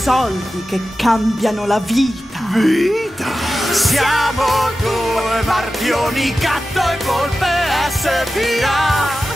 soldi che cambiano la vita. Vita! Siamo due marchioni, gatto e volpe SPA.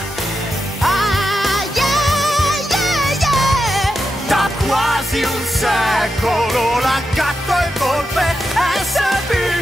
Ah, quasi un secolo la gatto e volpe SPA.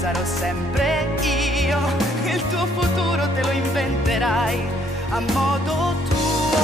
Sarò sempre io. Il tuo futuro te lo inventerai a modo tuo.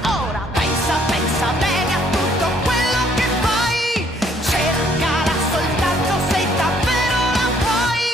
Ora pensa, pensa bene a tutto quello che fai. Cercala soltanto se davvero la vuoi.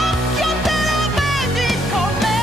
Occhio te lo vedi con me.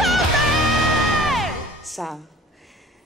Con me. Sa,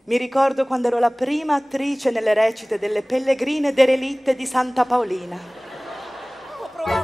mi ricordo quando ero la prima attrice nelle recite delle pellegrine derelitte di Santa Paolina.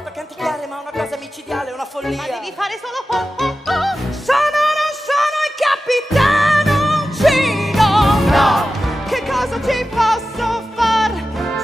Ho provato a canticchiare, ma è una cosa micidiale, è una follia. Ma devi fare solo oh oh oh. Sono non sono il capitano Cino! No. Che cosa ci posso far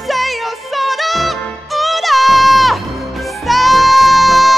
se io sono una star?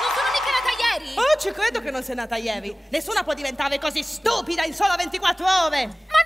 Non sono mica nata ieri. Oh, ci credo che non sei nata ieri. Nessuna può diventare così stupida in solo 24 ore. Ma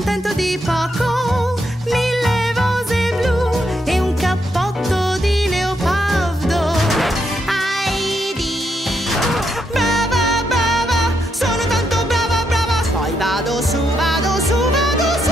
accontento di poco, mille rose blu e un cappotto di leopardo. Heidi, brava, brava, sono tanto brava, brava. Poi vado su, vado su, vado su.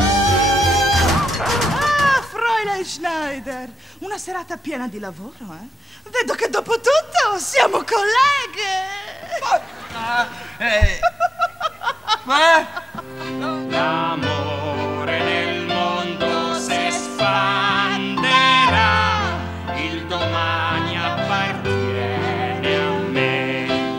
Ah, Fräulein Schneider, una serata piena di lavoro, eh? Vedo che dopo tutto siamo colleghe.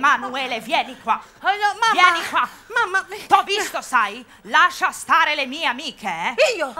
Emanuele, vieni qua! Oh, no, mamma. Vieni qua! Mamma. T'ho visto, sai? Lascia stare le mie amiche, eh? Io.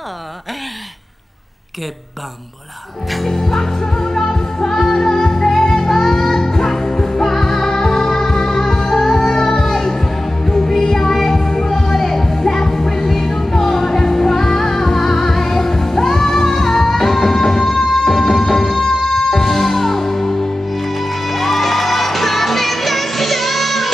Che bambola.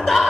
Sparta!